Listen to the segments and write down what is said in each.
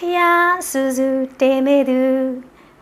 ဖျားစူးစူးတဲမေသူ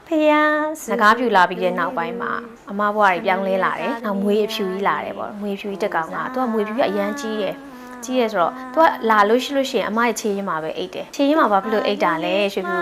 ဖျားစကားပြူလာပြီးတဲ့နောက်ပိုင်းမှာအမဘွားတွေပြောင်းလဲလာတယ်။နောက်မွေးအဖြူကြီးလာတယ်ပေါ့။မွေးအဖြူကြီးတက်ကောင်ကသူကမွေးဖြူကြီးအရန်ကြီးတယ်။ ကြီးရဲဆိုတော့သူကလာလို့ရှိလို့ရှိရင်အမရဲ့ခြေရင်းမှာပဲအိတ်တယ်။ခြေရင်းမှာဘာဖြစ်လို့အိတ်တာလဲရွှေဖြူ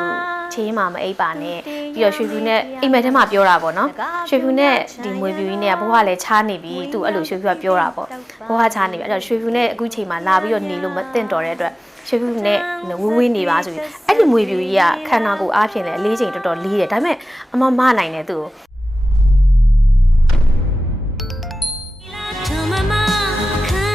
ခြေရင်းမှာမအိတ်ပါနဲ့ပြီးတော့ရွှေဖြူနဲ့အိမ်မက်ထဲမှာပြောတာပေါ့နော်။ရွှေဖြူနဲ့ဒီမွေးဖြူကြီးနဲ့ဘွားကလည်းချားနေပြီ။သူ့အဲ့လိုရွှေဖြူကပြောတာပေါ့။ဘွားကချားနေပြီ။အဲ့တော့ရွှေဖြူနဲ့အခုချိန်မှာလာပြီးတော့နေလို့မသင့်တော်တဲ့အတွက်ရွှေဖြူနဲ့ဝေးဝေးနေပါဆိုပြီးအဲ့ဒီမွေဖြူကြီးကခန္ဓာကိုယ်အားဖြင့်လည်းအလေးချိန်တော်တော်လေးတယ်ဒါပေမဲ့အမမနိုင်တယ်သူ့ကို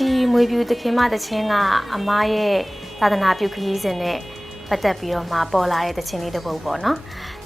ဒီမွေဖြူတခင်မတခြင်းကအမရဲ့သာသနာပြုခရီးစဉ်နဲ့ပတ်သက်ပြီးတော့မှပေါ်လာတဲ့တခြင်းလေးတစ်ပုဒ်ပေါ့နော်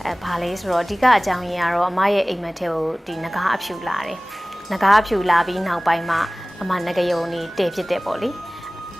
အဲဘာလဲဆိုတော့အဓိကအကြောင်းရင်းကတော့အမရဲ့အိမ်မက်ထဲကိုဒီငကားအဖြူလာတယ်ငကားအဖြူလာပြီးနောက်ပိုင်းမှာအမငကယုံနေတည်ဖြစ်တယ်ပေါ့လေ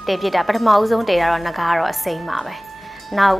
တည်ဖြစ်တာပထမဦးဆုံးတည်တာတော့ငကားကတော့အစိမ်းပါပဲနောက်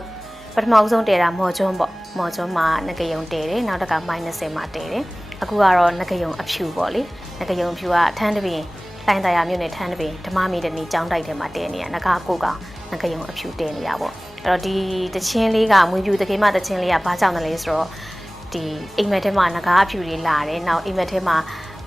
ပထမဦးဆုံးတည်တာမော်ကျွန်းပေါ့မော်ကျွန်းမှာငကယုံတည်တယ်နောက်တစ်ခါ -30 မှာတည်တယ်အခုကတော့ငကယုံအဖြူပေါ့လေငကယုံအဖြူကထန်းတပင် တိုင်းတရားမြို့နယ်ထန်းတပင်ဓမ္မမီတနီကျောင်းတိုက်ထဲမှာတည်နေရငကားကိုကောင်ငကယုံအဖြူတည်နေရပေါ့အဲ့တော့ဒီတချင်းလေးကမွေးပြူတကိမတချင်းလေးကဘာကြောင့်လဲဆိုတော့ဒီအိမ်မက်ထဲမှာငကားအဖြူတွေလာတယ်နောက်အိမ်မက်ထဲမှာ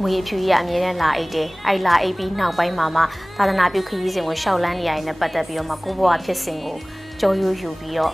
မွေအဖြူကြီးကအမြဲတမ်းလာအိတ်တယ်အဲ့လာအိတ်ပြီးနောက်ပိုင်းမှာမှသာသနာပြုခရီးစဉ်ကိုရှောက်လန်းနေရတဲ့ပတ်သက်ပြီးတော့မှကိုဘွားဖြစ်စဉ်ကိုကြောယူယူပြီးတော့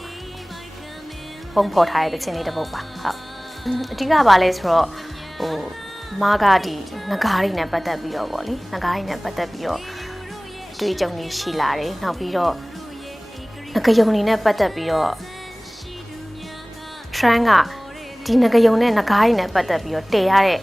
ပုံဖော်ထားတဲ့တချင်းလေးတစ်ပုဒ်ပါဟုတ်အဓိကပါလဲဆိုတော့ဟို မားကဒီငကားတွေနဲ့ပတ်သက်ပြီးတော့ဗောလေငကားတွေနဲ့ပတ်သက်ပြီးတော့တွေ့ကြုံနေရှိလာတယ်နောက်ပြီးတော့ငကယုံတွေနဲ့ပတ်သက်ပြီးတော့ trend ကဒီငကယုံနဲ့ငကားတွေနဲ့ပတ်သက်ပြီးတော့တည်ရတဲ့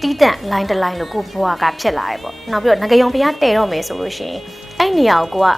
တီးတန့် line တစ် line လို့ကိုဘွားကဖြစ်လာတယ်ပေါ့နောက်ပြီးတော့ငကယုံဘုရားတည်တော့မယ်ဆိုလို့ရှိရင်အဲ့နေရာကိုကိုက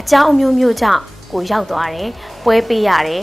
အကြောင်းအမျိုးမျိုးကြောင့်ကိုရောက်သွားတယ်ပွဲပေးရတယ်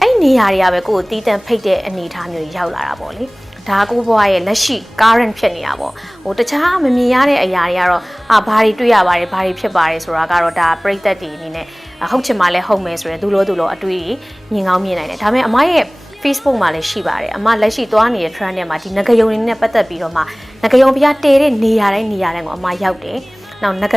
အဲ့နေရာတွေကပဲကိုကိုတီးတန့်ဖိတ်တဲ့အနေအထားမျိုးကြီးရောက်လာတာပေါ့လေ ဒါကကိုဘွားရဲ့လက်ရှိ current ဖြစ်နေတာပေါ့ဟိုတခြားမမြင်ရတဲ့အရာတွေကတော့အာဘာတွေတွေ့ရပါတယ်ဘာတွေဖြစ်ပါတယ်ဆိုတာကတော့ဒါပြိသက်တွေအနေနဲ့ဟုတ်ချင်မှလည်းဟုတ်မယ်ဆိုရယ်သူလို့သူလို့အတွေ့မြင်ကောင်းမြင်နိုင်တယ်ဒါပေမဲ့အမရဲ့ Facebook မှာလည်းရှိပါတယ်အမလက်ရှိသွားနေတဲ့ trend ထဲမှာဒီငကယုံတွေနဲ့ပတ်သက်ပြီးတော့မှငကယုံပြားတဲတဲ့နေရာတိုင်းနေရာတိုင်းကိုအမရောက်တယ်နောက်ငက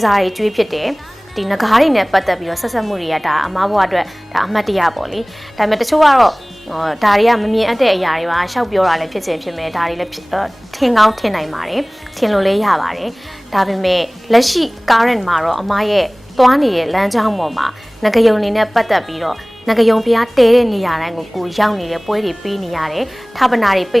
စားတွေကျွေးဖြစ်တယ်ဒီငကားတွေနဲ့ပတ်သက်ပြီးတော့ဆက်ဆက်မှုတွေကဒါအမဘွားအတွက် ဒါအမှတ်တရပေါ့လေဒါပေမဲ့တချို့ကတော့ဟောဒါတွေကမမြင်အပ်တဲ့အရာတွေပါရှောက်ပြောတာလည်းဖြစ်ချင်ဖြစ်မယ်ဒါတွေလည်းဖြစ်呃ထင်ကောင်းထင်နိုင်ပါတယ်ထင်လို့လည်းရပါတယ်ဒါပေမဲ့လက်ရှိ current မှာတော့အမရဲ့သွားနေတဲ့လမ်းကြောင်းပေါ်မှာငကယုံနေနဲ့ပတ်သက်ပြီးတော့ငကယုံဖျားတဲတဲ့နေရာတိုင်းကိုကိုရောက်နေတဲ့ပွဲတွေပေးနေရတယ်ဌာပနာတွေပိ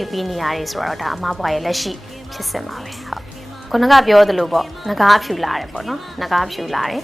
တ်ပေးနေရတယ်ဆိုတော့ဒါအမဘွားရဲ့လက်ရှိဖြစ်စင်ပါပဲဟုတ်ခုနကပြောသလိုပေါ့ငကားဖြူလာတယ်ပေါ့နော်ငကားဖြူလာတယ်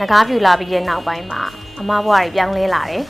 ငကားဖြူလာပြီးတဲ့နောက်ပိုင်းမှာအမဘွားတွေပြောင်းလဲလာတယ်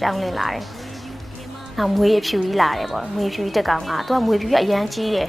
ပြောင်းလဲလာတယ်နောက်မွေးအဖြူကြီးလာတယ်ပေါ့မွေးအဖြူကြီးတက်ကောင်ကသူကမွေးဖြူကြီးအရန်ကြီးတယ်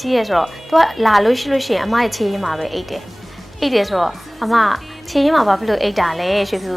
ကြီးရဲဆိုတော့သူကလာလို့ရှိလို့ရှိရင်အမရဲ့ခြေရင်းမှာပဲအိတ်တယ်အိတ်တယ်ဆိုတော့အမခြေရင်းမှာဘာဖြစ်လို့အိတ်တာလဲရွှေဖြူ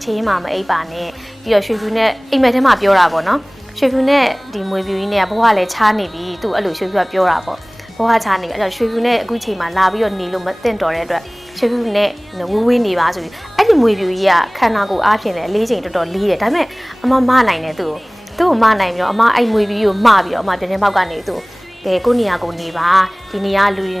ခြေရင်းမှာမအိတ်ပါနဲ့ပြီးတော့ရွှေဖြူနဲ့အိမ်မက်ထဲမှာပြောတာပေါ့နော်ရွှေဖြူနဲ့ဒီမွေးဖြူကြီးနဲ့ဘဝကလည်းချားနေပြီသူအဲ့လိုရွှေဖြူကပြောတာပေါ့ ဘဝချားနေပြီအဲ့တော့ရွှေဖြူနဲ့အခုချိန်မှာလာပြီးတော့နေလို့မသင့်တော်တဲ့အတွက်ရွှေဖြူနဲ့ဝေးဝေးနေပါဆိုပြီးအဲ့ဒီမွေးဖြူကြီးကခန္ဓာကိုယ်အားဖြင့်လည်းအလေးချိန်တော်တော်လေးတယ်ဒါပေမဲ့အမမနိုင်တယ်သူ့ကိုသူ့ကိုမနိုင်ပြီးတော့အမအဲ့မွေပြီးကိုမပြီးတော့အမပြင်းပြင်းပေါက်ကနေသူ့ကဲကိုနေရာကိုနေပါဒီနေရာလူတွေ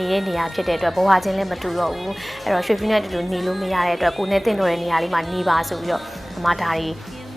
နေတဲ့နေရာဖြစ်တဲ့အတွက်ဘဝချင်းလည်းမတူတော့ဘူးအဲ့တော့ရွှေဖီးနဲ့တူတူနေလို့မရတဲ့အတွက်ကိုနဲ့တင့်တော်တဲ့နေရာလေးမှာနေပါဆိုပြီးတော့အမဒါတွေ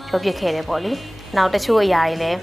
ပြောပြခဲ့တယ်ပေါ့လေနောက်တချို့အရာတွေလည်း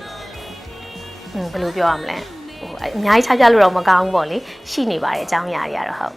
ဟွန်းဘယ်လိုပြောရမလဲ ဟိုအများကြီးခြားကြလို့တော့မကောင်းဘူးပေါ့လေရှိနေပါတယ်အကြောင်းအရာတွေကတော့ဟုတ်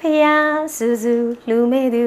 ဖျားစူးစူးလူမဲသူ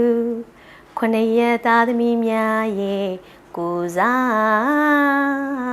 ခொနရက်သားသမီးများရဲ့ကိုစား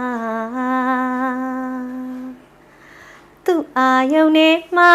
သူအာယုန်နေမှာ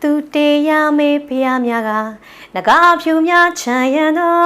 သူတေးရမေးဖျားများကငကားဖြူများချမ်းရံသော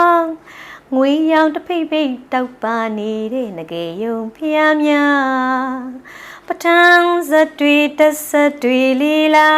ငွေရောင်တဖိတ်ဖိတ်တောက်ပါနေတဲ့ငကေယုံဖျားများပထမဇက်တွေတက်ဆက်တွေလီလာ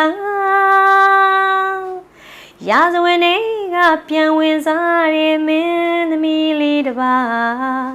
ရာဇဝင်တွေကပြန်ဝင်စားတဲ့မင်းသမီးလေးတစ်ပါး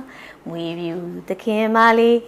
ဝမွေပြူသခင်မလေး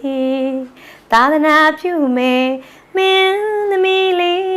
သာသနာပြုမယ်မင်းသမီးလေး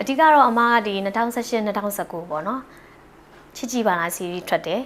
အဓိကတော့အမကဒီ2018 2019ပေါ့နော် ချစ်ကြည်ပါလားစီရီထွက်တယ်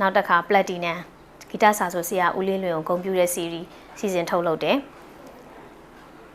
နောက်တစ်ခါ platinum ဂီတဆာဆိုဆရာဦးလင်းလွင်ကိုဂုဏ်ပြုတဲ့စီရီစီစဉ်ထုတ်လုပ်တယ်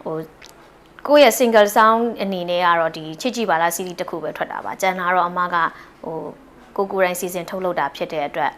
ဟိုကိုယ့်ရဲ့ single sound အနေနဲ့ကတော့ဒီချစ်ကြည်ပါလားစီရီတစ်ခုပဲထွက်တာပါကျန်တာတော့အမကဟိုကိုကိုယ်တိုင်စီစဉ်ထုတ်လုပ်တာဖြစ်တဲ့အတွက်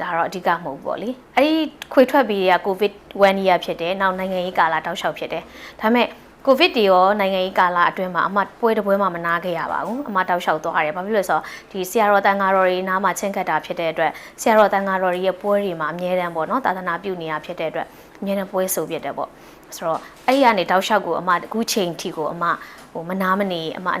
ဒါတော့အဓိကမဟုတ်ဘူးပေါ့လေအဲ့ဒီခွေထွက်ပြီးရကိုဗစ်1 year ဖြစ်တယ်နောက်နိုင်ငံရေးကာလတောက်လျှောက်ဖြစ်တယ်ဒါပေမဲ့ ကိုဗစ်တွေရောနိုင်ငံရေးကာလအတွင်းမှာအမပွဲတစ်ပွဲမှမနာခဲ့ရပါဘူးအမတောက်လျှောက်သွားတယ်ဘာဖြစ်လို့လဲဆိုတော့ဒီဆရာတော်တန်ဃာတော်တွေနားမှာချင်းကပ်တာဖြစ်တဲ့အတွက်ဆရာတော်တန်ဃာတော်တွေရဲ့ပွဲတွေမှာအမြဲတမ်းပေါ့နော်သာသနာပြုနေတာဖြစ်တဲ့အတွက်အမြဲတမ်းပွဲဆိုပြတယ်ပေါ့ဆိုတော့အဲ့ဒီကနေတောက်လျှောက်ကိုအမအခုချိန်ထိကိုအမဟိုမနာမနေအမအ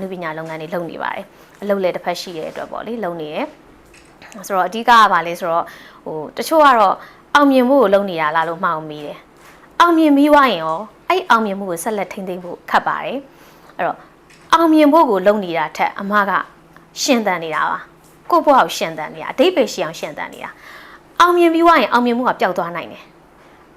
နုပညာလုပ်ငန်းတွေလုပ်နေပါတယ်အလုပ်လည်းတစ်ဖက်ရှိတဲ့အတွက်ပေါ့လေလုပ်နေတယ်ဆိုတော့အဓိကကဘာလဲဆိုတော့ဟိုတချို့ကတော့အောင်မြင်မှုကိုလုပ်နေတာလားလို့မှောင်မိတယ် အောင်မြင်ပြီးွားရင်ရောအဲ့အောင်မြင်မှုကိုဆက်လက်ထိန်းသိမ်းဖို့ခက်ပါတယ်အဲ့တော့အောင်မြင်ဖို့ကိုလုပ်နေတာထက်အမကရှင်သန်နေတာပါကိုယ့်ဘဝကိုရှင်သန်နေတာအတိတ်ပဲရှိအောင်ရှင်သန်နေတာအောင်မြင်ပြီးွားရင်အောင်မြင်မှုကပျောက်သွားနိုင်တယ်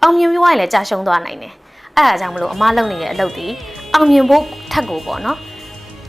အောင်မြင်ပြီးွားရင်လည်းကြာရှုံးသွားနိုင်တယ်အဲ့ဒါကြောင့်မလို့အမလုပ်နေတဲ့အလုပ်ဒီအောင်မြင်ဖို့ထက်ကိုပေါ့နော်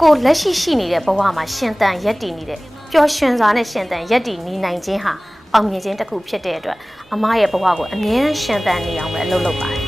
ကိုလက်ရှိရှိနေတဲ့ဘဝမှာရှင်သန်ရက်တည်နေတဲ့ပျော်ရွှင်စွာနဲ့ရှင်သန်ရက်တည်နေနိုင်ခြင်းဟာ အောင်မြင်ခြင်းတစ်ခုဖြစ်တဲ့အတွက်အမရဲ့ဘဝကိုအမြဲရှင်သန်နေအောင်ပဲအလုပ်လုပ်ပါတယ်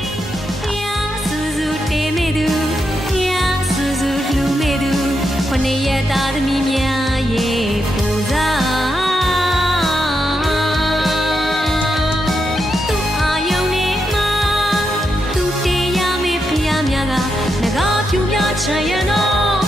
Pia Suzu Temedu Pia Suzu Lumedu ခொနည်းရသားသမီးများရဲ့ပူဇာသူအာယုန်နေမှာသူတရားမေဖျားများကငကားဖြူများချရနော်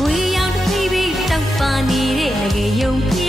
ဝေရောက်တပိပိတောက်ပါနေတဲ့ငကေယုံဖျား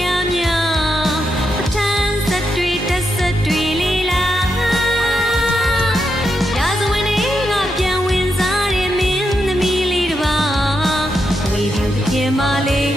မလေး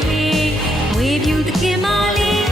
ဝေပြူသခင်မလေး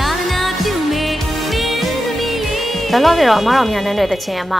သာသနာပြုမေမင်းသမီးလေးလောလောဆယ်တော့အမတော်မြန်တဲ့တခြင်းအမ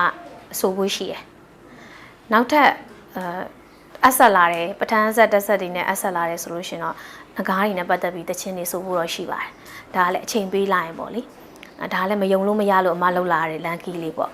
အဆိုဖို့ရှိရယ်နောက်ထပ်အဲအဆက်လာတယ်ပထမဆက်တက်ဆက်တွေနဲ့အဆက်လာတယ်ဆိုလို့ရှရင်တော့ငကားတွေနဲ့ပတ်သက်ပြီးတခြင်းတွေဆိုဖို့တော့ရှိပါတယ်ဒါကလည်းအချိန်ပေးလိုက်ရင်ပေါ့လေအဲဒါကလည်းမယုံလို့မရလို့အမလှုပ်လာတဲ့လန်ကီလေးပေါ့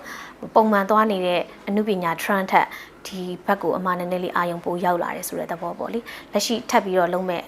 ပုံမှန်သွားနေတဲ့အမှုပညာ trend ထက်ဒီဘက်ကိုအမနည်းနည်းလေးအာရုံပိုရောက်လာတယ်ဆိုတဲ့သဘောပေါ့လေလက်ရှိထပ်ပြီးတော့လုံးမဲ့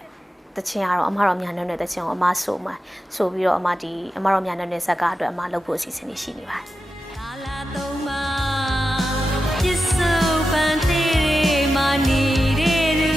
တချင်ကတော့အမတော်မြန်တဲ့တချင်ကိုအမဆိုမှဆိုပြီးတော့အမဒီအမတော်မြန်တဲ့ဇက်ကအတွက်အမလုပ်ဖို့အစီအစဉ်တွေရှိနေပါတယ်ကာလာသုံးပါပစ္စုပန်သေးမာနေတဲ့သူ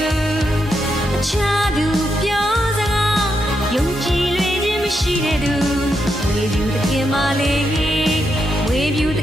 အခြားသူပြောစကားယုံကြည်လွေခြင်းမရှိတဲ့သူဝေပြူသခင်မလေးဝေပြူသ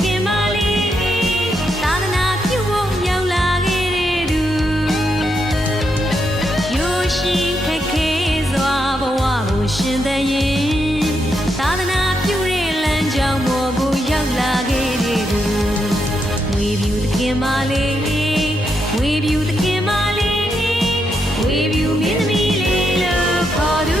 ခင်မလေးဝေဖြူသခင်မလေးဝေဖြူမင်းသမီးလေးလို့ခေါ်သူ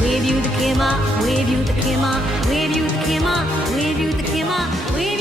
ဝေဖြူသခင်မဝေဖြူသခင်မဝေဖြူသခင်မဝေဖြူသခင်မဝေ